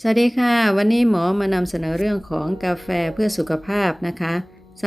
สวัสดีค่ะ วันนี้หมอมานำเสนอเรื่องของกาแฟเพื่อสุขภาพนะคะ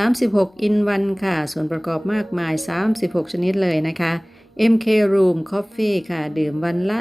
36อินวันค่ะ ส่วนประกอบมากมาย 36 ชนิดเลยนะคะ MK Room Coffee ค่ะ ดื่มวันละ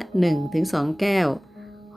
1-2 แก้ว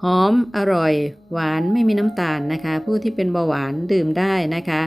หอม อร่อย หวานไม่มีน้ำตาลนะคะ ผู้ที่เป็นเบาหวานดื่มได้นะคะ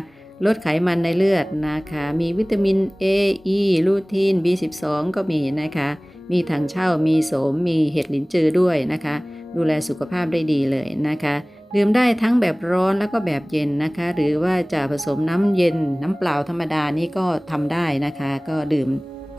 ลดไขมันในเลือดนะคะ มีวิตามิน A E ลูทีน B12 ก็มีนะคะ มีถังเช่ามีโสม มีเห็ดหลินจือด้วยนะคะ ดูแลสุขภาพได้ดีเลยนะคะ ดื่มได้ทั้งแบบร้อนแล้วก็แบบเย็นนะคะ หรือว่าจะผสมน้ำเย็นน้ำเปล่าธรรมดานี่ก็ทำได้นะคะ ก็ดื่ม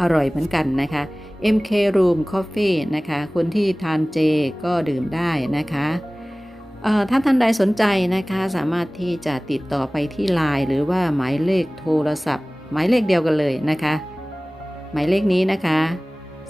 อร่อยเหมือนกันนะคะ MK Room Coffee นะคะ คนที่ทานเจก็ดื่มได้นะคะถ้าท่านใดสนใจนะคะสามารถที่จะติดต่อไปที่ไลน์หรือว่าหมายเลขโทรศัพท์ หมายเลขเดียวกันเลยนะคะ หมายเลขนี้นะคะ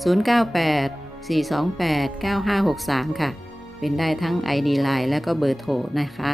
098 428 9563 ค่ะ เป็นได้ทั้ง ID Line และก็เบอร์โทรนะคะ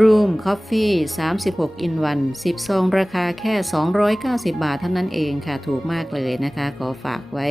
Room Coffee 36 in 1 10 ซอง ราคาแค่ 290 บาทเท่านั้นเองค่ะ ถูกมากเลยนะคะ ขอฝากไว้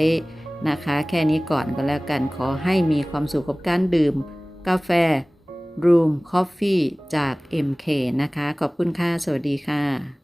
นะคะ แค่นี้ก่อนก็แล้วกัน ขอให้มีความสุขกับการดื่ม กาแฟ Room Coffee จาก MK นะคะ ขอบคุณค่ะ สวัสดีค่ะ